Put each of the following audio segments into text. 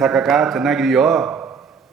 ಸಾಕಕ್ಕ? ಚೆನ್ನಾಗಿದೆಯೋ?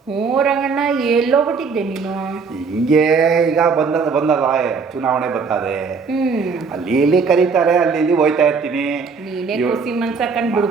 ಹ್ಞೂ ರಂಗಣ್ಣ ಎಲ್ಲೋಗ್ಬಿಟ್ಟಿದ್ದೆ ನೀನು ಹಿಂಗೆ ಈಗ ಬಂದ ಬಂದಲ್ಲ ಚುನಾವಣೆ ಬರ್ತದೆ. ಹ್ಮ್. ಅಲ್ಲಿ ಇಲ್ಲಿ ಕರೀತಾರೆ ಅಲ್ಲಿ ಇಲ್ಲಿ ಹೋಯ್ತಾ ಇರ್ತೀನಿ. ನೀನೇ ಇವ್- ಖುಷಿ ಮನ್ಸಕ್ಕಂಡ್ ಬಿಡು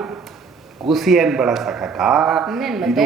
ಕೂಸಿ ಏನ್ ಬೇಡ ಸಾಕಕ್ಕ? ಇನ್ನೇನ್ ಇದು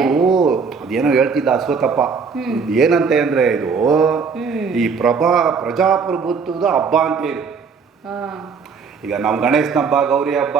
ಅದೇನೋ ಹೇಳ್ತಿದ್ದ ಅಶ್ವತ್ಥಪ್ಪ. ಇದು ಏನಂತೆ ಅಂದ್ರೆ ಇದು ಹ್ಮ್. ಈ ಪ್ರಭಾ ಪ್ರಜಾಪ್ರಭುತ್ವದ ಹಬ್ಬ ಅಂತ ಇದು ಹಾ. ಈಗ ನಾವು ಗಣೇಶನ ಹಬ್ಬ ಗೌರಿ ಹಬ್ಬ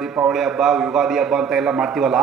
ದೀಪಾವಳಿ ಹಬ್ಬ ಯುಗಾದಿ ಹಬ್ಬ ಅಂತ ಎಲ್ಲ ಮಾಡ್ತೀವಲ್ಲ?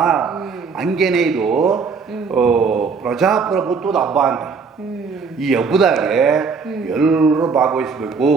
ಹಂಗೇನೆ ಇದು ಪ್ರಜಾಪ್ರಭುತ್ವದ ಹಬ್ಬ ಅಂತ. ಈ ಹಬ್ಬದಾಗೆ ಎಲ್ಲರೂ ಭಾಗವಹಿಸ್ಬೇಕು.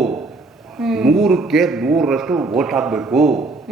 ನೂರಕ್ಕೆ ನೂರರಷ್ಟು ವೋಟ್ ಹಾಕಬೇಕು.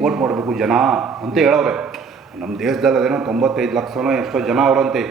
ವೋಟ್ ಮಾಡಬೇಕು ಜನ ಅಂತ ಹೇಳವ್ರೆ. ನಮ್ಮ ದೇಶದಲ್ಲಿ ಅದೇನೋ ತೊಂಬತ್ತೈದು ಲಕ್ಷನೋ ಎಷ್ಟೋ ಜನ ಅವರಂತೆ.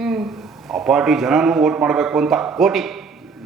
ಆ ಅಪಾಟಿ ಜನನೂ ವೋಟ್ ಮಾಡಬೇಕು ಅಂತ. ಕೋಟಿ.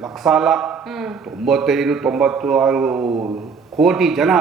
ಲಕ್ಷ ಅಲ್ಲ. ತೊಂಬತ್ತೈದು ತೊಂಬತ್ತು ಆರು ಕೋಟಿ ಜನ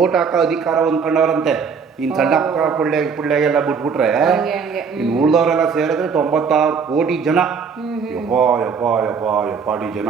ಓಟ್ ಹಾಕೋ ಅಧಿಕಾರ ಹೊಂದ್ಕೊಂಡವ್ರಂತೆ ಇನ್ನು ಸಣ್ಣ ಪುಟ್ಟ ಪುಳ್ಳೆ ಪುಳ್ಳೆಗೆಲ್ಲ ಬಿಟ್ಬಿಟ್ರೆ ಇನ್ ಉಳ್ದವ್ರೆಲ್ಲ ಇನ್ನು ಉಳ್ದವರೆಲ್ಲ ಸೇರಿದ್ರೆ ತೊಂಬತ್ತಾರು ಕೋಟಿ ಜನ. ಯಪ್ಪ ಯಪ್ಪ ಯಪ್ಪ ಯಪ್ಪಾಡಿ ಜನ.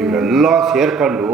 ಇವರೆಲ್ಲ ಸೇರ್ಕೊಂಡು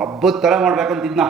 ಹಬ್ಬದ ಥರ ಮಾಡ್ಬೇಕಂತಿದ್ನ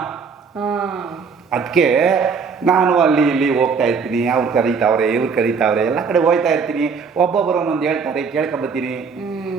ಅದಕ್ಕೆ ನಾನು ಅಲ್ಲಿ ಇಲ್ಲಿ ಹೋಗ್ತಾ ಇರ್ತೀನಿ ಅವ್ರು ಕರೀತಾವ್ರೆ ಇವ್ರು ಕರೀತಾವ್ರೆ ಎಲ್ಲ ಕಡೆ ಹೋಗ್ತಾ ಇರ್ತೀನಿ. ಒಬ್ಬೊಬ್ಬರು ಒಂದೊಂದು ಹೇಳ್ತಾರೆ ಕೇಳ್ಕೊಂಬತ್ತೀನಿ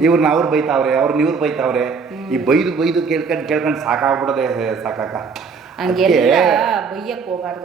ಇವ್ರನ್ನ ಅವ್ರು ಬೈತಾವ್ರೆ ಅವ್ರನ್ನ ಇವ್ರು ಬೈತಾವ್ರೆ. ಈ ಬೈದು ಬೈದು ಕೇಳ್ಕೊಂಡು ಕೇಳ್ಕೊಂಡು ಸಾಕಾಗ್ಬಿಡದೆ ಸಾಕಾಕ.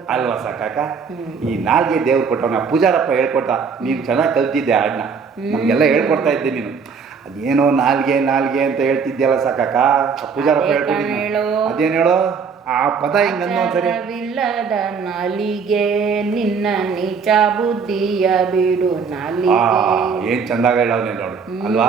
ಅಲ್ವಾ ಸಾಕಾಕ? ಈ ನಾಲ್ಗೆ ದೇವ್ರು ಕೊಟ್ಟವನ ಪೂಜಾರಪ್ಪ ಹೇಳ್ಕೊಟ್ಟ ನೀನು ಚೆನ್ನಾಗಿ ಕಲ್ತಿದ್ದೆ ಹಾಡನ್ನ ನಮ್ಗೆಲ್ಲ ಹೇಳ್ಕೊಡ್ತಾ ಇದ್ದೆ ನೀನು. ಅದೇನೋ ನಾಲ್ಗೆ ನಾಲ್ಗೆ ಅಂತ ಹೇಳ್ತಿದ್ಯಲ್ಲ ಸಾಕಾಕ? ಪೂಜಾರಪ್ಪ ಹೇಳ್ಕೊಟ್ಟಿದ್ದೀನಿ ಹೇಳ್ಕೊಟ್ಟಿದ್ದ ಅದೇನು ಹೇಳೋ? ಆ ಪದ ಹಿಂಗ ಇಲ್ಲದ ನಾಲಿಗೆ ನಿನ್ನ ನಿಜ ಬುದ್ಧಿಯ ಬಿಡು ಆ ನಾಲಿಗೆ ಏನ್ ಚಂದಾಗ ಹೇಳವ್ನೆ ನೋಡು ಅಲ್ವಾ?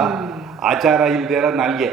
ಆಚಾರ ಇಲ್ದೇ ಇರೋ ನಾಲ್ಗೆ.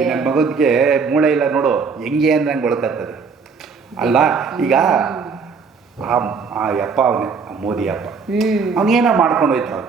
ನನ್ನ ಮಗದ್ಗೆ ಮೂಳೆ ಇಲ್ಲ ನೋಡು ಹೆಂಗೆ ಅಂದ್ರೆ ಒಳಕತ್ತದೆ ಅಲ್ಲ ಈಗ ಆ ಅಪ್ಪ ಅವನೇ ಆ ಮೋದಿ ಅಪ್ಪ. ಅವನೇನೋ ಮಾಡ್ಕೊಂಡು ಹೋಯ್ತಾವ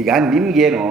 ಈಗ ನಿಮ್ಗೇನು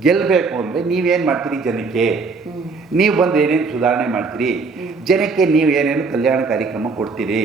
ಗೆಲ್ಲಬೇಕು ಅಂದರೆ ನೀವೇನು ಮಾಡ್ತೀರಿ ಜನಕ್ಕೆ? ನೀವು ಬಂದು ಏನೇನು ಸುಧಾರಣೆ ಮಾಡ್ತೀರಿ ಜನಕ್ಕೆ ನೀವು ಏನೇನು ಕಲ್ಯಾಣ ಕಾರ್ಯಕ್ರಮ ಕೊಡ್ತೀರಿ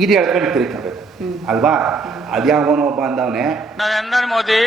ಇದು ಹೇಳ್ಕೊಂಡು ತಿರ್ಕೋಬೇಕು ಅಲ್ವಾ ಅದ್ಯಾವನೋ ಒಬ್ಬ ಅಂದವನೇ नरेंद्र मोदी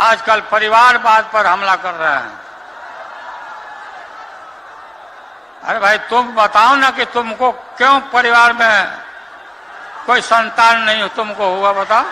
आजकल परिवारवाद पर हमला कर रहे हैं अरे भाई तुम बताओ ना कि तुमको क्यों परिवार में कोई संतान नहीं तुमको हुआ बताओ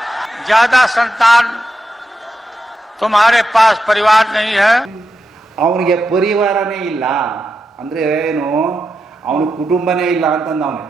ज्यादा संतान तुम्हारे पास परिवार नहीं है ಅವನಿಗೆ ಪರಿವಾರನೇ ಇಲ್ಲ ಅಂದರೆ ಏನು ಅವನ ಕುಟುಂಬನೇ ಇಲ್ಲ ಅಂತಂದ ಅವನು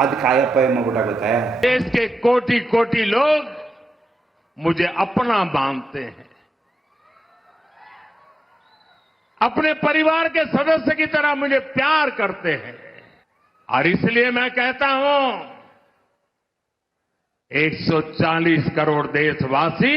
ಅದು ಕಾಯಪ್ಪ ಏನು ಮಾಡ್ಬಿಟ್ಟಾಗುತ್ತೆ देश के कोटि कोटि लोग मुझे अपना मानते हैं अपने परिवार के सदस्य की तरह मुझे प्यार करते हैं और इसलिए मैं कहता हूं 140 करोड़ देशवासी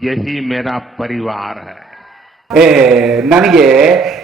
ಯಹಿ ಮೇರಾ ಪರಿವಾರ ಏ ನನಗೆ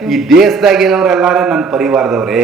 ಈ ದೇಶದಾಗ ಇರೋರೆಲ್ಲಾರ ನನ್ನ ಪರಿವಾರದವ್ರೆ.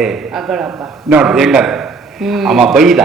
ನೋಡ್ರಿ ಹೆಂಗಾರ ಅಮ್ಮ ಬೈದ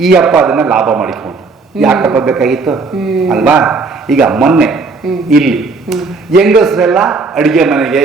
ಈ ಅಪ್ಪ ಅದನ್ನ ಲಾಭ ಮಾಡಿಕೊಂಡು ಯಾಕಪ್ಪ ಬೇಕಾಗಿತ್ತು? ಅಲ್ವಾ? ಈಗ ಮೊನ್ನೆ ಇಲ್ಲಿ ಹೆಂಗಸರೆಲ್ಲ ಅಡಿಗೆ ಮನೆಗೆ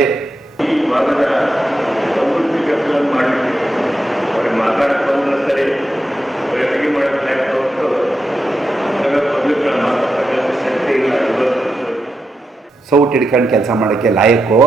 ಸೌಟ್ ಹಿಡ್ಕೊಂಡು ಕೆಲಸ ಮಾಡೋಕ್ಕೆ ಲಾಯಕ್ಕು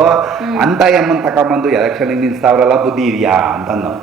ಅಂತ ಎಮ್ಮನ್ ತಗೊಂಬಂದು ಎಲೆಕ್ಷನ್ ನಿಲ್ಸ್ತಾವ್ರಲ್ಲ ಬುದ್ಧಿ ಇದೆಯಾ ಅಂತ ನಾವು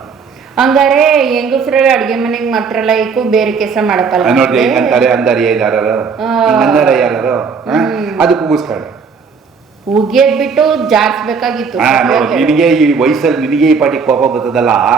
ಹಂಗಾರೆ ಹೆಂಗಸ್ರ ಅಡ್ಗೆ ಮನೆಗ್ ಮಾತ್ರ ಲೈಕು ಬೇರೆ ಕೆಲಸ ಮಾಡಕ್ಕಲ್ಲ ನೋಡ್ರಿ ಹೆಂಗಂತಾರೆ ಅಂದಾರಿ ಯಾರು ಆ. ಹಿಂಗಂದಾರೆ ಯಾರು ಅದು ಕೂಗಿಸ್ಕೊಂಡು ಉಗಿಯದ್ ಬಿಟ್ಟು ಜಾರ್ಸ್ಬೇಕಾಗಿತ್ತು ಹಾ ನೋಡು ನಿನಗೆ ಈ ವಯಸ್ಸಲ್ಲಿ ನಿನಗೆ ಈ ಪಾಟಿ ಕೋಪ ಬರ್ತದಲ್ಲ ಹಾ.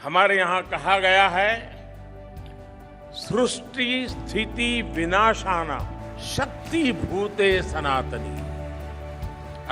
हमारे यहां कहा गया है ಸೃಷ್ಟಿ ಸ್ಥಿತಿ ವಿನಾಶಾನ शक्तिभूते सनातनी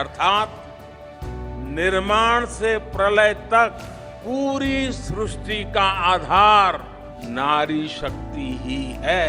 ಅರ್ಥಾತ್ ನಿರ್ಮಾಣ से ಪ್ರಲಯ ತಕ್ ಪೂರಿ ಸೃಷ್ಟಿ ಕಾ ಆಧಾರ ನಾರಿ ಶಕ್ತಿ ही है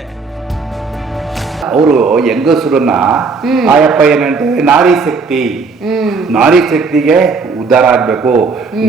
ಅವರು ಹೆಂಗಸರನ್ನ ಆಯಪ್ಪ ಏನಂತಾರೆ ನಾರಿ ಶಕ್ತಿ. ನಾರಿ ಶಕ್ತಿಗೆ ಉದ್ಧಾರ ಆಗ್ಬೇಕು.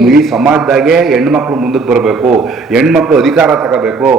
ಈ ಸಮಾಜದಾಗೆ ಹೆಣ್ಮಕ್ಳು ಮುಂದಕ್ಕೆ ಬರಬೇಕು. ಹೆಣ್ಮಕ್ಳು ಅಧಿಕಾರ ತಗೋಬೇಕು.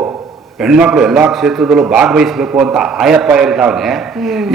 ಹೆಣ್ಮಕ್ಳು ಎಲ್ಲಾ ಕ್ಷೇತ್ರದಲ್ಲೂ ಭಾಗವಹಿಸ್ಬೇಕು ಅಂತ ಆಯಪ್ಪ ಇರ್ತಾವನೆ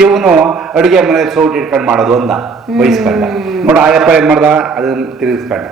ಇವನು ಅಡುಗೆ ಮನೆ ಸೌಟ್ ಇಟ್ಕೊಂಡು ಮಾಡೋದು ಅಂದ ವಹಿಸ್ಕೊಂಡ. ನೋಡ ಆಯಪ್ಪ ಏನ್ ಮಾಡ್ದ? ಅದನ್ನ ತಿರುಗಿಸ್ಕೊಂಡ.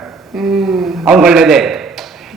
ಅವನ್ ಒಳ್ಳೇದೇ.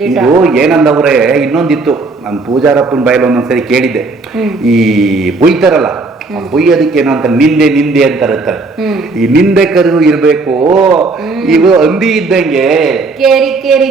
ಇದು ಏನಂದವ್ರೆ ಇನ್ನೊಂದಿತ್ತು. ನಾನು ಪೂಜಾರಪ್ಪನ ಬಾಯಲ್ಲಿ ಒಂದೊಂದ್ಸರಿ ಕೇಳಿದ್ದೆ. ಈ ಬೈತಾರಲ್ಲ ಬೈಯೋದಕ್ಕೆ ಏನೋ ಅಂತ ನಿಂದೆ ನಿಂದೆ ಅಂತ ಇರ್ತಾರೆ ಈ ನಿಂದೆ ಕರು ಇರ್ಬೇಕು. ಇವು ಅಂಬಿ ಇದ್ದಂಗೆ. ಕೇರಿ ಕೇರಿ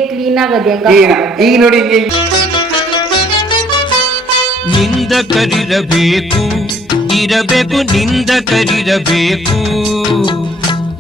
ಕ್ಲೀನ್ ಕರಿರಬೇಕು ಇರಬೇಕು ನಿಂದ ಕರಿರಬೇಕು.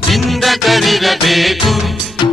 ನಿಂದ ಕರಿರಬೇಕು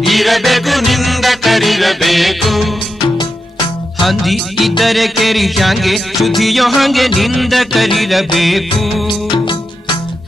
ಇರಬೇಕು ನಿಂದ ಕರಿರಬೇಕು. ಹಂದಿ ಇದ್ದರೆ ಕೆರಿ ಹ್ಯಾಂಗೆ ಶುದ್ಧಿಯೋ ಹಂಗೆ ನಿಂದಕರಿರಬೇಕು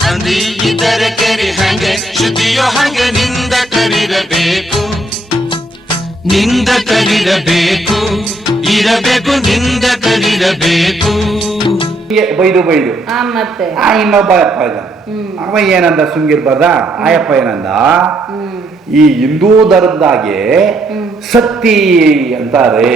ಹಂದಿ ಇದ್ದರೆ ಕೆರಿ ಹಂಗೆ ಶುದ್ಧಿಯೋ ಹಂಗೆ ನಿಂದಕರಿರಬೇಕು ನಿಂದಕರಿರಬೇಕು ಇರಬೇಕು ನಿಂದಕರಿರಬೇಕು ಹಿಂಗೆ ಬೈದು ಬೈದು ಆ ಮತ್ತೆ ಆ ಇನ್ನೊಬ್ಬ ಅಪ್ಪ ಇದ್ದ ಅವ ಏನಂದ ಸುಮ್ಗಿರ್ಬಾರ್ದ ಆಯಪ್ಪ ಏನಂದ ಈ ಹಿಂದೂ ಧರ್ಮದಾಗೆ ಶಕ್ತಿ ಅಂತಾರೆ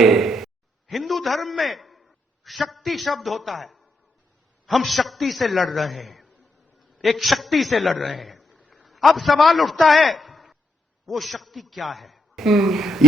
हिंदू धर्म में शक्ति शब्द होता है हम शक्ति से लड़ रहे हैं एक शक्ति से लड़ रहे हैं अब सवाल उठता है वो शक्ति क्या है ಹ್ಮ್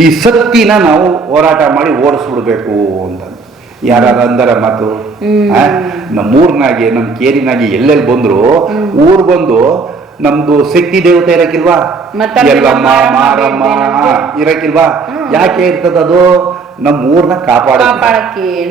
ಈ ಸತ್ತಿನ ನಾವು ಹೋರಾಟ ಮಾಡಿ ಓಡಿಸ್ಬಿಡ್ಬೇಕು ಅಂತ ಯಾರು ಅಂದರ ಮಾತು? ನಮ್ಮೂರ್ನಾಗೆ ನಮ್ ಕೇರಿನಾಗೆ ಎಲ್ಲೆಲ್ಲಿ ಬಂದ್ರು ಊರ್ ಬಂದು ನಮ್ದು ಶಕ್ತಿ ದೇವತೆ ಇರಕ್ಕಿಲ್ವಾ? ಎಲ್ಲಮ್ಮ ಮಾರಮ್ಮ, ಇರಕಿಲ್ವಾ ಯಾಕೆ ಇರ್ತದ ಇರಕ್ಕಿಲ್ವಾ ಯಾಕೆ ಇರ್ತದದು ನಮ್ಮ ಊರ್ನ ಕಾಪಾಡ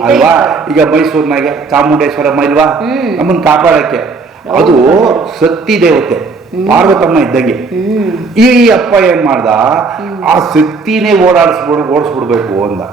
ಅಲ್ವಾ? ಈಗ ಮೈಸೂರ್ನಾಗೆ ಚಾಮುಂಡೇಶ್ವರಮ್ಮ ಇಲ್ವಾ? ನಮ್ಮನ್ನ ಕಾಪಾಡಕ್ಕೆ. ಅದು ಶಕ್ತಿ ದೇವತೆ. ಪಾರ್ವತಮ್ಮ ಇದ್ದಂಗೆ ಈ ಅಪ್ಪ ಏನ್ ಮಾಡ್ದ ಆ ಶಕ್ತಿನೇ ಓಡಾಡಿಸ್ಬಿಡ್ ಓಡಿಸ್ಬಿಡ್ಬೇಕು ಅಂದ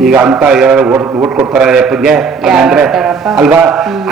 ಈಗ ಅಂತ ಯಾರು ಓಟ್ ಓಟ್ ಕೊಡ್ತಾರ ಅಪ್ಪಗೆ ಯಾರ್ ಅಂದ್ರೆ ಕೊಡ್ತಾರಪ್ಪ? ಅಲ್ವಾ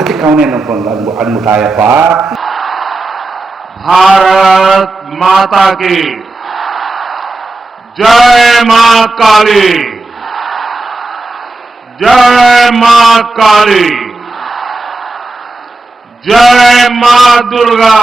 ಅದಕ್ಕೆ ಅವನೇನು ಅನ್ಕೊಂಡ ಅನ್ಬ- ಅನ್ಬಿಟ್ಟ ಅಯ್ಯಪ್ಪ भारत माता की जय मां काली जय मां काली जय मां दुर्गा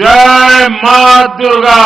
ಜಯ ಮಾ ದುರ್ಗಾ.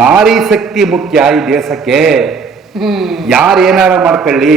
ನಾರಿ ಶಕ್ತಿ ಮುಖ್ಯ ಈ ದೇಶಕ್ಕೆ. ಯಾರೇನಾರ ಮಾಡ್ಕೊಳ್ಳಿ.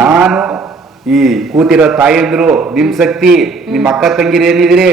ನಾನು ಈ ಕೂತಿರೋ ತಾಯಂದ್ರು ನಿಮ್ ಶಕ್ತಿ ನಿಮ್ ಅಕ್ಕ ತಂಗಿರೇನಿದ್ರಿ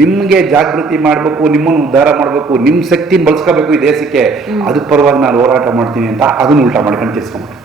ನಿಮ್ಗೆ ಜಾಗೃತಿ ಮಾಡ್ಬೇಕು ನಿಮ್ಮನ್ನು ಉದ್ಧಾರ ಮಾಡ್ಬೇಕು ನಿಮ್ ಶಕ್ತಿ ಬಳಸ್ಕೋಬೇಕು ಈ ದೇಶಕ್ಕೆ. ಅದ್ ಪರವಾಗಿ ನಾನು ಹೋರಾಟ ಮಾಡ್ತೀನಿ ಅಂತ ಅದನ್ನ ಉಲ್ಟಾ ಮಾಡ್ಕೊಂಡು ತಿರ್ಸ್ಕೊಂಡ್ಬಿಟ್ಟು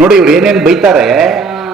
ನೋಡಿ ಇವ್ರು ಏನೇನ್ ಬೈತಾರೆ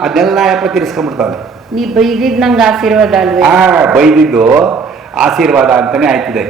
ಅದನ್ನೆಲ್ಲ ಯಪ್ಪ ತಿರ್ಸ್ಕೊಂಡ್ಬಿಡ್ತಾರೆ. ನೀ ಬೈದಿದ್ ನಂಗೆ ಆಶೀರ್ವಾದ ಅಲ್ವಾ? ಬೈದಿದ್ದು ಆಶೀರ್ವಾದ ಅಂತಾನೆ ಆಯ್ತಿದೆ.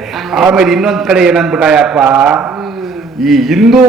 ಆಮೇಲೆ ಇನ್ನೊಂದ್ ಕಡೆ ಏನಂದ್ಬಿಟ್ಟಾಯಪ್ಪ? ಈ ಹಿಂದೂ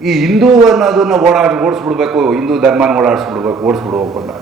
ಈ ಹಿಂದೂ ಅನ್ನೋದನ್ನ ಓಡಾಡ್ ಓಡಿಸ್ಬಿಡ್ಬೇಕು ಹಿಂದೂ ಧರ್ಮನ ಓಡಾಡಿಸ್ಬಿಡ್ಬೇಕು ಓಡಿಸ್ಬಿಡ್ಬೇಕು ಅಂತ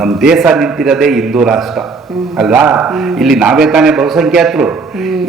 ನಮ್ ದೇಶ ನಿಂತಿರೋದೇ ಹಿಂದೂ ರಾಷ್ಟ್ರ. ಅಲ್ವಾ? ಇಲ್ಲಿ ನಾವೇ ತಾನೇ ಬಹುಸಂಖ್ಯಾತರು.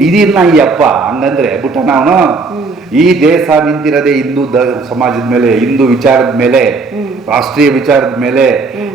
ಇದಿಲ್ಲ ಈ ಅಪ್ಪ ಹಂಗಂದ್ರೆ ಬಿಟ್ಟ ನಾವು ಈ ದೇಶ ನಿಂತಿರದೆ ಹಿಂದೂ ಸಮಾಜದ ಮೇಲೆ ಹಿಂದೂ ವಿಚಾರದ ಮೇಲೆ ರಾಷ್ಟ್ರೀಯ ವಿಚಾರದ ಮೇಲೆ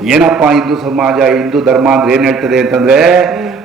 ಏನಪ್ಪ ಹಿಂದೂ ಸಮಾಜ ಹಿಂದೂ ಧರ್ಮ ಅಂದ್ರೆ ಏನ್ ಹೇಳ್ತದೆ ಅಂತಂದ್ರೆ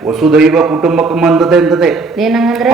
ವಸುದೈವ ಕುಟುಂಬಕ್ಕೆ ಮಂದದೆ ಅಂತದೆ.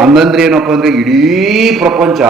ಅಂದಂದ್ರೆ ಏನಪ್ಪ ಅಂದ್ರೆ ಇಡೀ ಪ್ರಪಂಚ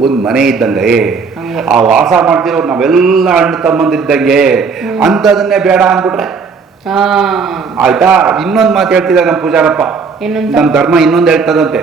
ಒಂದ್ ಮನೆ ಇದ್ದಂಗೆ. ಆ ವಾಸ ಮಾಡ್ತಿರೋ ನಾವೆಲ್ಲ ಅಣ್ಣ ತಮ್ಮಂದಿದ್ದಂಗೆ ಅಂತದನ್ನೇ ಬೇಡ ಅಂದ್ಬಿಟ್ರೆ ಆಯ್ತಾ? ಇನ್ನೊಂದ್ ಮಾತು ಹೇಳ್ತಿದ್ದ ನಮ್ಮ ಪೂಜಾರಪ್ಪ. ನಮ್ಮ ನಮ್ ಧರ್ಮ ಇನ್ನೊಂದ್ ಹೇಳ್ತದಂತೆ.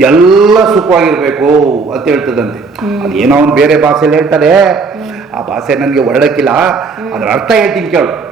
ಎಲ್ಲ ಸುಖವಾಗಿರ್ಬೇಕು ಅಂತ ಹೇಳ್ತದಂತೆ. ಏನೋ ಅವ್ನು ಬೇರೆ ಭಾಷೆಯಲ್ಲಿ ಹೇಳ್ತಾರೆ ಆ ಭಾಷೆ ನನಗೆ ಹೊರಡಕ್ಕಿಲ್ಲ. ಅದ್ರ ಅರ್ಥ ಹೇಳ್ತೀನಿ ಕೇಳು.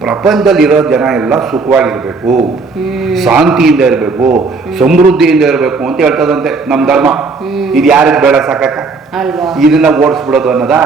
ಪ್ರಪಂಚದಲ್ಲಿ ಇರೋ ಜನ ಎಲ್ಲ ಸುಖವಾಗಿರ್ಬೇಕು. ಶಾಂತಿಯಿಂದ ಇರಬೇಕು. ಸಮೃದ್ಧಿಯಿಂದ ಇರಬೇಕು ಅಂತ ಹೇಳ್ತದಂತೆ ನಮ್ ಧರ್ಮ. ಇದು ಯಾರಿಗೆ ಬೇಡ ಸಾಕಕ್ಕ? ಇದನ್ನ ಓಡಿಸ್ಬಿಡೋದು ಅನ್ನೋದಾ?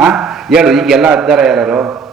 ಹಾ ಹೇಳು ಈಗೆಲ್ಲ ಅದ್ದಾರ ಯಾರು?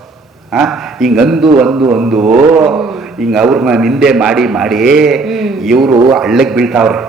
ಹಿಂಗ್ ಅಂದು ಅಂದು. ಅಂದು ಹಿಂಗ ಅವ್ರನ್ನ ನಿಂದೆ ಮಾಡಿ ಮಾಡಿ ಇವರು ಹಳ್ಳಕ್ ಬೀಳ್ತಾವ್ರೆ.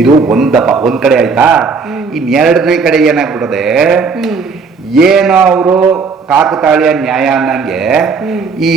ಇದು ಒಂದಪ್ಪ ಒಂದ್ ಕಡೆ ಆಯ್ತಾ? ಇನ್ ಎರಡನೇ ಕಡೆ ಏನಾಗ್ಬಿಡದೆ ಏನೋ ಅವರು ಕಾಕತಾಳಿಯ ನ್ಯಾಯ ಅನ್ನಂಗೆ ಈ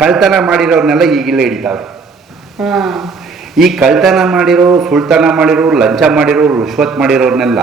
ಕಳ್ತನ ಮಾಡಿರೋರ್ನೆಲ್ಲ ಈಗಿಲ್ಲ ಹಿಡಿತಾವ್ರೆ. ಈ ಕಳ್ತನ ಮಾಡಿರೋ ಸುಳ್ತನ ಮಾಡಿರೋ ಲಂಚ ಮಾಡಿರೋ ರುಶ್ವತ್ ಮಾಡಿರೋರ್ನೆಲ್ಲ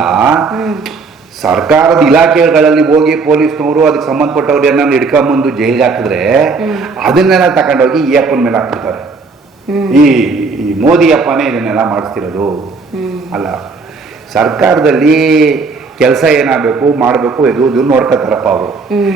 ಸರ್ಕಾರದ ಇಲಾಖೆಗಳಲ್ಲಿ ಹೋಗಿ ಪೊಲೀಸ್ನವರು ಅದಕ್ಕೆ ಸಂಬಂಧಪಟ್ಟವ್ರು ಏನಾದ್ರು ಹಿಡ್ಕೊಂಬಂದು ಜೈಲಿಗೆ ಹಾಕಿದ್ರೆ ಅದನ್ನೆಲ್ಲ ತಗೊಂಡೋಗಿ ಈ ಅಪ್ಪನ ಮೇಲೆ ಹಾಕ್ಬಿಡ್ತಾರೆ. ಈ ಈ ಮೋದಿ ಅಪ್ಪನೇ ಇದನ್ನೆಲ್ಲ ಮಾಡಿಸ್ತಿರೋದು. ಅಲ್ಲ ಸರ್ಕಾರದಲ್ಲಿ ಕೆಲಸ ಏನಾಗಬೇಕು ಮಾಡಬೇಕು ಇದು ಇದು ನೋಡ್ಕೊತಾರಪ್ಪ ಅವರು.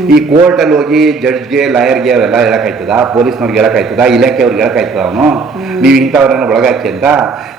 ಈ ಕೋರ್ಟಲ್ಲಿ ಹೋಗಿ ಜಡ್ಜ್ಗೆ ಲಾಯರ್ಗೆ ಅವೆಲ್ಲ ಹೇಳಕ್ಕಾಯ್ತದ ಪೊಲೀಸ್ನವ್ರಿಗೆ ಹೇಳಕ್ಕಾಯ್ತದ ಇಲಾಖೆಯವ್ರಿಗೆ ಹೇಳಕ್ಕಾಯ್ತದ ಅವನು? ನೀವು ಇಂಥವ್ರನ್ನ ಒಳಗಾಕಿ ಅಂತ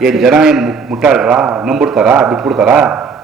ಏನು ಜನ ಏನು ಮುಟ್- ಮುಟ್ಟಾಡ್ರ ನಂಬಿಡ್ತಾರ ಬಿಟ್ಬಿಡ್ತಾರ?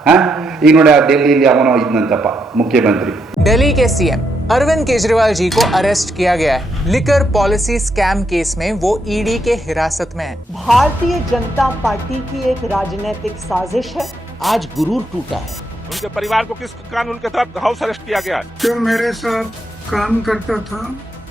ಹಾ? ಈಗ ನೋಡಿ ಆ ಡೆಲ್ಲಿಲಿ ಅವನು ಇದ್ನಂತಪ್ಪ ಮುಖ್ಯಮಂತ್ರಿ दिल्ली के सीएम अरविंद केजरीवाल जी को अरेस्ट किया गया है लिकर पॉलिसी स्कैम केस में वो ईडी के हिरासत में है भारतीय जनता पार्टी की एक राजनीतिक साजिश है आज गुरूर टूटा है उनके परिवार को किस कानून के तहत हाउस अरेस्ट किया गया जो मेरे साथ काम करता था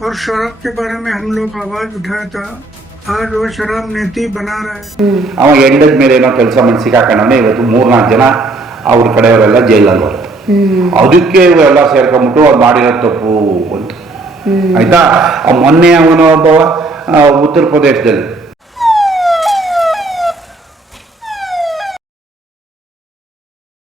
और शराब के बारे में हम लोग आवाज उठाया था आज वो शराब नीति बना रहा है ಅವ ಎಂಡದ ಮೇಲೆ ಏನೋ ಕೆಲಸ ಮಾಡಿ ಸಿಕ್ಕಾಕೊಂಡವನೆ ಇವತ್ತು ಮೂರ್ನಾಲ್ಕು ಜನ ಅವ್ರ ಕಡೆಯವರೆಲ್ಲ ಜೈಲಲ್ಲಿ ಬರುತ್ತೆ ಅದಕ್ಕೆ ಇವೆಲ್ಲ ಸೇರ್ಕೊಂಬಿಟ್ಟು ಅವ್ರು ಮಾಡಿರೋ ತಪ್ಪು ಅಂತ. ಆಯ್ತಾ? ಆ ಮೊನ್ನೆ ಅವನು ಒಬ್ಬ ಉತ್ತರ ಪ್ರದೇಶದಲ್ಲಿ.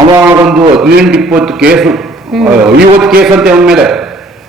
ಅವ ಒಂದು ಹದಿನೆಂಟು ಇಪ್ಪತ್ತು ಕೇಸು ಐವತ್ತು ಕೇಸ್ ಅಂತ ಅವನ ಮೇಲೆ.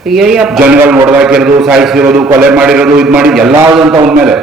ಅಯ್ಯಯ್ಯಪ್ಪ. ಜನಗಳು ಹೊಡೆದಾಕಿರೋದು ಸಾಯಿಸಿರೋದು ಕೊಲೆ ಮಾಡಿರೋದು ಇದ್ ಮಾಡಿ ಎಲ್ಲ ಅಂತ ಅವನ ಮೇಲೆ.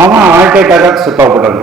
ಅವ ಹಾರ್ಟ್ ಅಟ್ಯಾಕ್ ಆಗಿ ಸತ್ತೋಗ್ಬಿಟ್ಟನು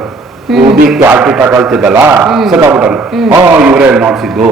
ಉದಿಕ್ಕೆ ಹಾರ್ಟ್ ಅಟ್ಯಾಕ್ ಆಗ್ತಿದ್ದಲ್ಲ ಸತ್ತೋಗ್ಬಿಟ್ಟನು ಹಾ ಇವರೇ ನೋಡ್ಸಿದ್ದು.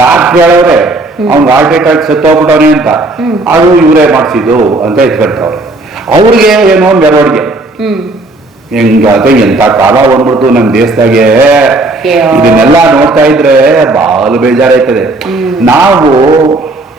ಡಾಕ್ಟರ್ ಹೇಳವ್ರೆ ಅವ್ನ್ ಹಾರ್ಟ್ ಅಟ್ಯಾಕ್ ಸತ್ತೋಗ್ಬಿಟ್ಟವನೆ ಅಂತ. ಅದು ಇವರೇ ಮಾಡಿಸಿದ್ದು ಅಂತ ಇಟ್ಕೊಳ್ತಾವ್ರೆ ಅವ್ರಿಗೆ ಏನೋ ಮೆರವಣಿಗೆ ಹೆಂಗಾದ್ರೆ ಎಂತ ಕಾಲ ಬಂದ್ಬಿಡ್ತು ನಮ್ ದೇಶದಾಗೆ. ಇದನ್ನೆಲ್ಲ ನೋಡ್ತಾ ಇದ್ರೆ ಬಹಳ ಬೇಜಾರಾಯ್ತದೆ. ನಾವು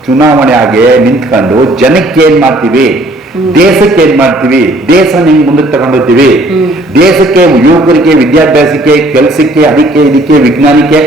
ಚುನಾವಣೆ ಆಗಿ ನಿಂತ್ಕೊಂಡು ಜನಕ್ಕೆ ಏನ್ ಮಾಡ್ತೀವಿ? ದೇಶಕ್ಕೆ ಏನ್ ಮಾಡ್ತೀವಿ? ದೇಶ ಹೆಂಗ್ ಮುಂದಕ್ಕೆ ತಗೊಂಡೋಗ್ತೀವಿ? ದೇಶಕ್ಕೆ ಯುವಕರಿಗೆ ವಿದ್ಯಾಭ್ಯಾಸಕ್ಕೆ ಕೆಲ್ಸಕ್ಕೆ ಅದಕ್ಕೆ ಇದಕ್ಕೆ ವಿಜ್ಞಾನಕ್ಕೆ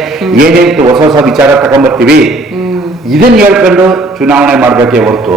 ಏನೇನ್ ಹೊಸ ಹೊಸ ವಿಚಾರ ತಗೊಂಡ್ಬರ್ತೀವಿ ಇದನ್ನ ಹೇಳ್ಕೊಂಡು ಚುನಾವಣೆ ಮಾಡ್ಬೇಕೇ ಹೊರ್ತು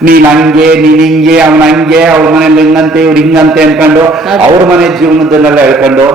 ನೀನ್ ಹಂಗೆ ನೀನ್ ಹಿಂಗೆ ಅವ್ನ ಹಂಗೆ ಅವ್ರ ಮನೇಲಿ ಹಿಂಗಂತೆ ಇವ್ರು ಹಿಂಗಂತೆ ಅನ್ಕೊಂಡು ಅವ್ರ ಮನೆ ಜೀವನದನ್ನೆಲ್ಲ ಹೇಳ್ಕೊಂಡು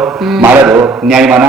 ಮಾಡೋದು ನ್ಯಾಯಮಾನ?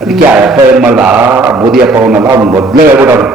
ಅದಕ್ಕೆ ಆ ಅಪ್ಪ ಏನ್ ಮಾಡ್ದ? ಮೋದಿ ಅಪ್ಪ ಅವನಲ್ಲ ಅವ್ನು ಮೊದ್ಲೇ ಹೇಳ್ಬಿಡೋನು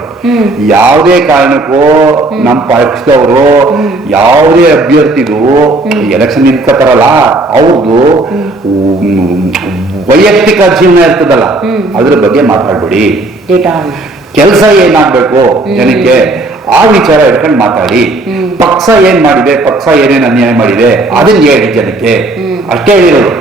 ಯಾವುದೇ ಕಾರಣಕ್ಕೂ ನಮ್ಮ ಪಕ್ಷದವರು ಯಾವುದೇ ಅಭ್ಯರ್ಥಿದು ಎಲೆಕ್ಷನ್ ನಿಂತ್ಕೋತಾರಲ್ಲ ಅವ್ರದ್ದು ವೈಯಕ್ತಿಕ ಜೀವನ ಇರ್ತದಲ್ಲ ಅದ್ರ ಬಗ್ಗೆ ಮಾತಾಡ್ಬಿಡಿ. ಕೆಲಸ ಏನಾಗ್ಬೇಕು ಜನಕ್ಕೆ? ಆ ವಿಚಾರ ಇಟ್ಕೊಂಡು ಮಾತಾಡಿ. ಪಕ್ಷ ಏನ್ ಮಾಡಿದೆ ಪಕ್ಷ ಏನೇನ್ ಅನ್ಯಾಯ ಮಾಡಿದೆ ಅದನ್ನ ಹೇಳಿ ಜನಕ್ಕೆ. ಅಷ್ಟೇ ಹೇಳಿರೋದು.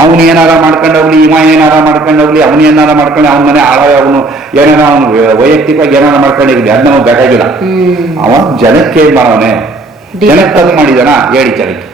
ಅವನು ಏನಾರ ಮಾಡ್ಕೊಂಡು ಹೋಗ್ಲಿ ಇವ ಏನಾರ ಮಾಡ್ಕೊಂಡು ಹೋಗ್ಲಿ ಅವನು ಏನಾರ ಮಾಡ್ಕೊಂಡು ಅವನ ಮನೆ ಆಳ ಅವನು ಏನಾರ ಅವನು ವೈಯಕ್ತಿಕವಾಗಿ ಏನಾರ ಮಾಡ್ಕೊಂಡಿರ್ಲಿ ಅದ್ ನಮಗೆ ಬೇಕಾಗಿಲ್ಲ. ಅವ ಜನಕ್ಕೆ ಏನ್ ಮಾಡವನೆ ಜನಕ್ಕೆ ತಂದು ಮಾಡಿದಾನ? ಹೇಳಿ ಜನಕ್ಕೆ.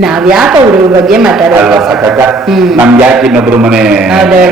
ನಾವ್ ಯಾಕೆ ಅವ್ರ ಬಗ್ಗೆ ಮಾತಾಡಲ್ಲ ಸಾಕ ಸಾಕಕ್ಕ? ನಮ್ಗೆ ಯಾಕೆ ಇನ್ನೊಬ್ರು ಮನೆ ಅದೇ.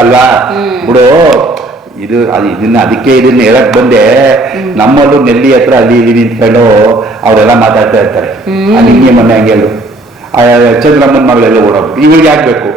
ಅಲ್ವಾ? ಬಿಡು. ಇದು ಅದು ಇದನ್ನ ಅದಕ್ಕೆ ಇದನ್ನ ಹೇಳಕ್ ಬಂದೆ. ನಮ್ಮಲ್ಲೂ ನೆಲ್ಲಿ ಹತ್ರ ಅಲ್ಲಿ ಇಲ್ಲಿ ನಿಂತ್ಕೊಂಡು ಅವರೆಲ್ಲ ಮಾತಾಡ್ತಾ ಇರ್ತಾರೆ. ಅಲ್ಲಿ ಹಿಂಗೆ ಮೊನ್ನೆ ಹಂಗೆ ಹೇಳು. ಆ ಚಂದ್ರಮ್ಮನ ಮಗಳೆಲ್ಲ ಓಡೋದು. ಇವ್ರಿಗೆ ಆಗ್ಬೇಕು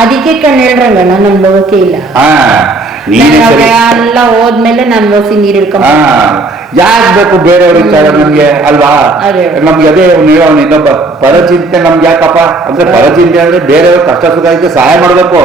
ಅದಕ್ಕೆ ಕಣ್ಣು ಹೇಳ್ರಂಗ ನನ್ನ ಅನುಭವಕ್ಕೆ ಇಲ್ಲ. ಹಾ ನೀನೇ ಎಲ್ಲ ಹೋದ್ಮೇಲೆ ನಾನು ನೀರು ಹಿಡ್ಕೊಂಡ್ ಯಾಕೆ ಬೇಕು ಬೇರೆಯವ್ರ ವಿಚಾರ ನಿಮ್ಗೆ ಅಲ್ವಾ. ನಮ್ಗೆ ಅದೇ ಅವ್ನು ಹೇಳೋನು ಇನ್ನೊಬ್ಬ ಪರಚಿಂತೆ ನಮ್ಗೆ ಯಾಕಪ್ಪ? ಅಂದ್ರೆ ಪರಚಿಂತೆ ಅಂದ್ರೆ ಬೇರೆಯವ್ರ ಕಷ್ಟ ಸುಖ ಐತೆ ಸಹಾಯ ಮಾಡ್ಬೇಕು.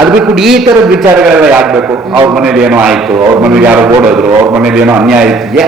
ಅದ್ ಬಿಟ್ಬಿಟ್ಟು ಈ ತರದ ವಿಚಾರಗಳೆಲ್ಲ ಯಾಕ್ಬೇಕು ಅವ್ರ ಮನೇಲಿ ಏನೋ ಆಯ್ತು ಅವ್ರ ಮನೇಲಿ ಯಾರು ಓಡೋದ್ರು ಅವ್ರ ಮನೇಲಿ ಏನೋ ಅನ್ಯಾಯ ಆಯ್ತಿಗೆ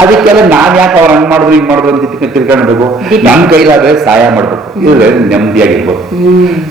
ಅದಕ್ಕೆಲ್ಲ ನಾನ್ ಯಾಕೆ ಅವ್ರು ಹಂಗ್ ಮಾಡಿದ್ರು ಹಿಂಗ್ ಮಾಡಿದ್ರು ಅಂತ ತಿಳ್ಕೊಂಡ್ಬೇಕು ನಮ್ ಕೈಲಾದ್ರೆ ಸಹಾಯ ಮಾಡ್ಬೇಕು. ಇದ್ರೆ ನೆಮ್ಮದಿಯಾಗಿರ್ಬೇಕು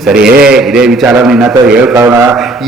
ಸರಿ ಇದೇ ವಿಚಾರ ನಿನ್ನ ಹತ್ರ ಹೇಳ್ಕೊಳ್ಳೋಣ.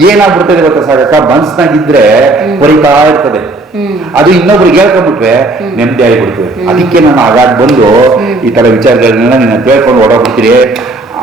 ಏನಾಗ್ಬಿಡ್ತದೆ ಗೊತ್ತಾ ಸಾಕಕ್ಕ ಮನ್ಸ್ನಾಗಿದ್ರೆ ಪರಿತಾ ಇರ್ತದೆ. ಅದು ಇನ್ನೊಬ್ರಿಗೆ ಹೇಳ್ಕೊಂಡ್ಬಿಟ್ರೆ ನೆಮ್ಮದಿ ಆಗಿಬಿಡ್ತದೆ. ಅದಕ್ಕೆ ನಾನು ಆಗಾಗ ಬಂದು ಈ ತರ ವಿಚಾರಗಳನ್ನೆಲ್ಲ ನಿನ್ನ ಕೇಳ್ಕೊಂಡು ಓಡೋಗ್ಬಿಡ್ತೀರಿ.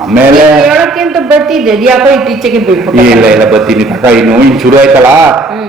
ಆಮೇಲೆ ಹೇಳಕ್ಕೆ ಅಂತ ಬರ್ತಿದ್ದೆ ಅದ್ ಯಾಕೋ ಇತ್ತೀಚೆಗೆ ಬಿಟ್ಬಿಟ್ಟೆ ಇಲ್ಲ ಇಲ್ಲ ಬರ್ತೀನಿ ತಕ ಇನ್ನು ಇನ್ ಶುರು ಆಯ್ತಲ್ಲ?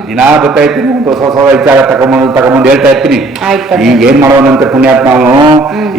ದಿನಾ ಬರ್ತಾ ಇರ್ತೀನಿ ಹೊಸ ಹೊಸ ವಿಚಾರ ತಗೊಂಬಂದು ತಗೊಂಬಂದು ಹೇಳ್ತಾ ಇರ್ತೀನಿ. ಈಗ ಏನ್ ಮಾಡೋಣಂತ ಪುಣ್ಯಾತ್ ನಾವು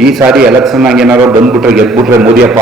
ಈ ಸಾರಿ ಎಲೆಕ್ಷನ್ ಆಗಿ ಏನಾದ್ರು ಬಂದ್ಬಿಟ್ರೆ ಗೆದ್ಬಿಟ್ರೆ ಮೋದಿಯಪ್ಪ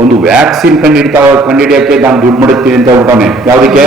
ಒಂದು ವ್ಯಾಕ್ಸಿನ್ ಕಂಡಿಡ್ತಾವ ಕಂಡಿಡಿಯಕ್ಕೆ ನಾನು ದುಡ್ಡು ಮಾಡುತ್ತೀನಿ ಅಂತ ಹೇಳ್ಬಿಟ್ಟವನೆ ಯಾವ್ದಕ್ಕೆ?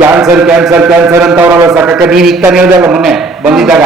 ಕ್ಯಾನ್ಸರ್ ಕ್ಯಾನ್ಸರ್ ಕ್ಯಾನ್ಸರ್ ಅಂತ ಅವ್ರಲ್ಲ ಸಾಕಕ್ಕೆ ನೀನ್ ಇತ್ತ ಹೇಳ್ದಲ್ಲ ಮೊನ್ನೆ ಬಂದಿದ್ದಾಗ.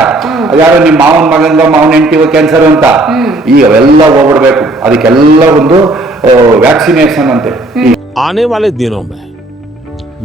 ಅದ್ಯಾರೋ ನಿಮ್ ಮಾವನ್ ಮಗಂಗ ಮಾವನ್ ಹೆಂಡತಿವ ಕ್ಯಾನ್ಸರ್ ಅಂತ? ಈಗ ಅವೆಲ್ಲ ಹೋಗ್ಬಿಡ್ಬೇಕು. ಅದಕ್ಕೆಲ್ಲ ಒಂದು वैक्सीनेशन अंत हम्म। आने वाले दिनों में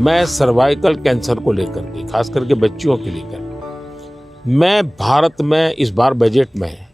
मैं सर्वाइकल कैंसर को लेकर के खास करके बच्चियों के लेकर मैं भारत में इस बार बजट में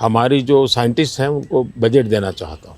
हमारी जो साइंटिस्ट हैं उनको बजट देना चाहता हूँ।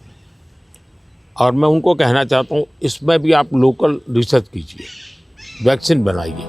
और मैं उनको कहना चाहता हूँ इसमें भी आप लोकल रिसर्च कीजिए वैक्सीन बनाइए।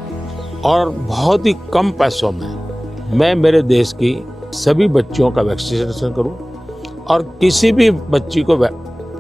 और बहुत ही कम पैसों में मैं मेरे देश की सभी बच्चियों का वैक्सीनेशन करूँ और किसी भी बच्ची को वै-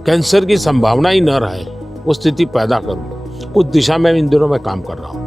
कैंसर की संभावना ही न रहे वो स्थिति पैदा करूं उस दिशा में इन दिनों मैं काम कर रहा हूं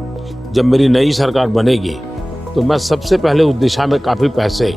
जब मेरी नई सरकार बनेगी तो मैं सबसे पहले उस दिशा में काफ़ी पैसे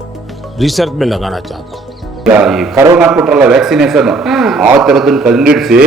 रिसर्च में लगाना चाहता हूँ ಈಗ ಈ ಕರೋನಾ ಕೊಟ್ರಲ್ಲ ವ್ಯಾಕ್ಸಿನೇಷನ್ ಆ ತರದನ್ನ ಕಂಡಿಡಿಸಿ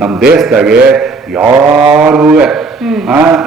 ನಮ್ ದೇಶದಾಗೆ ಯಾರಿಗೂ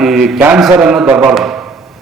ಈ ಕ್ಯಾನ್ಸರ್ ಅನ್ನೋದು ಬರಬಾರ್ದು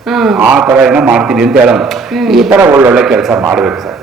ಹ್ಮ್. ಆ ತರ ಏನೋ ಮಾಡ್ತೀನಿ ಅಂತ ಹೇಳೋನು ಈ ತರ ಒಳ್ಳೊಳ್ಳೆ ಕೆಲಸ ಮಾಡ್ಬೇಕು ಸರ್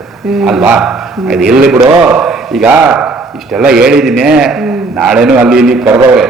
ಅಲ್ವಾ? ಅದು ಎಲ್ಲಿ ಬಿಡು. ಈಗ ಇಷ್ಟೆಲ್ಲ ಹೇಳಿದೀನಿ. ನಾಳೆನೂ ಅಲ್ಲಿ ಇಲ್ಲಿ ಕರೆದವ್ರೆ.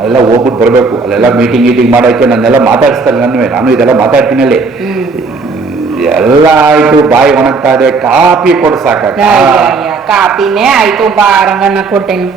ಅಲ್ಲೆಲ್ಲ ಹೋಗ್ಬಿಟ್ಟು ಬರ್ಬೇಕು. ಅಲ್ಲೆಲ್ಲ ಮೀಟಿಂಗ್ ಗೀಟಿಂಗ್ ಮಾಡೋಕೆ ನನ್ನೆಲ್ಲ ಮಾತಾಡಿಸ್ತಾರೆ ನನ್ನೇ ನಾನು ಇದೆಲ್ಲ ಮಾತಾಡ್ತೀನಿ ಅಲ್ಲಿ. ಎಲ್ಲ ಆಯ್ತು, ಬಾಯಿ ಒಣಗ್ತಾ ಇದೆ. ಕಾಪಿ ಕೊಡ್ಸಾಕ ಕಾಪಿನೇ ಆಯ್ತು. ಬಾರಂಗನ್ನ ಕೊಟ್ಟೆನು.